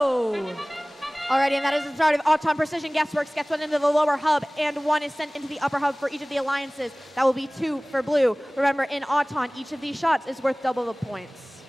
Alrighty, and that is the start of Auton Precision Guessworks. Gets one into the lower hub, and one is sent into the upper hub for each of the alliances. That will be two for blue. Remember, in Auton, each of these shots is worth double the points.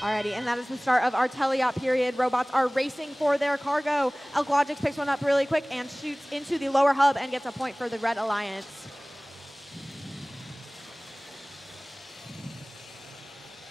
Alrighty, and that is the start of our teleop period. Robots are racing for their cargo. Elk picks one up really quick and shoots into the lower hub and gets a point for the Red Alliance.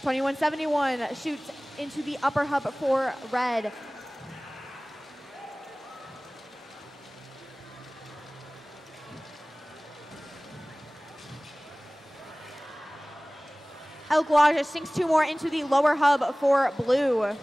2171 shoots into the upper hub for red. Elk Lodge sinks two more into the lower hub for blue.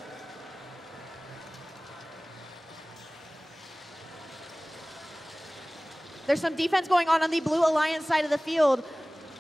There's some defense going on on the Blue Alliance side of the field.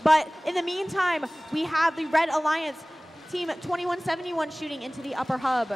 But in the meantime, we have the Red Alliance team 2171 shooting into the upper hub.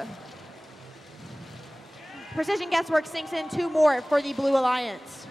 Precision Guesswork sinks in two more for the Blue Alliance.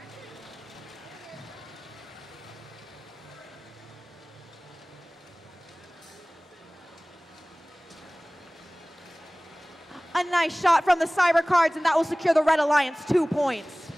A nice shot from the Cyber Cards, and that will secure the Red Alliance two points.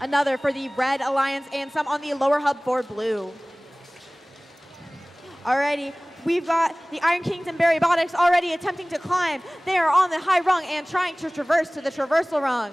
Another for the Red Alliance, and some on the lower hub for Blue. Alrighty, we've got the Iron Kings and Barry already attempting to climb. They are on the high rung and trying to traverse to the traversal rung.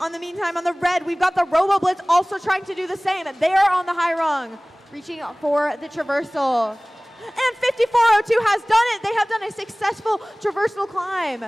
On the meantime, on the red, we've got the Robo Blitz also trying to do the same. They are on the high rung, reaching for the traversal. And 5402 has done it. They have done a successful traversal climb.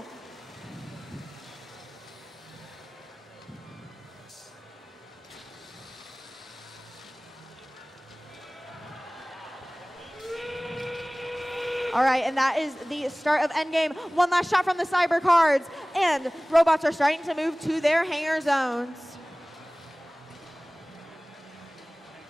All right, and that is the start of Endgame. One last shot from the Cyber Cards, and robots are starting to move to their hangar zones.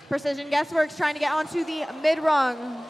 Precision Guessworks trying to get onto the mid rung.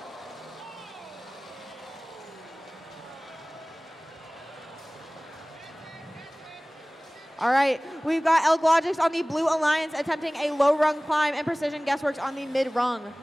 All right, we've got Elk Logics on the Blue Alliance attempting a low rung climb and Precision Guessworks on the mid rung.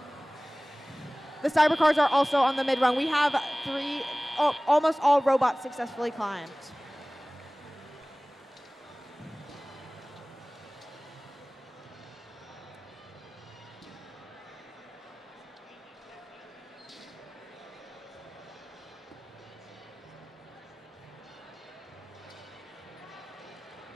The Cyber Cards are also on the mid rung. We have three, oh, almost all robots successfully climbed.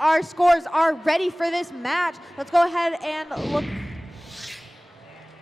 Our scores are ready for this match. Let's go ahead and look.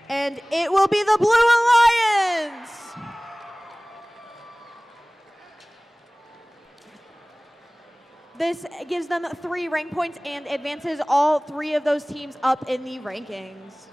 And it will be the Blue Alliance. This gives them three rank points and advances all three of those teams up in the rankings.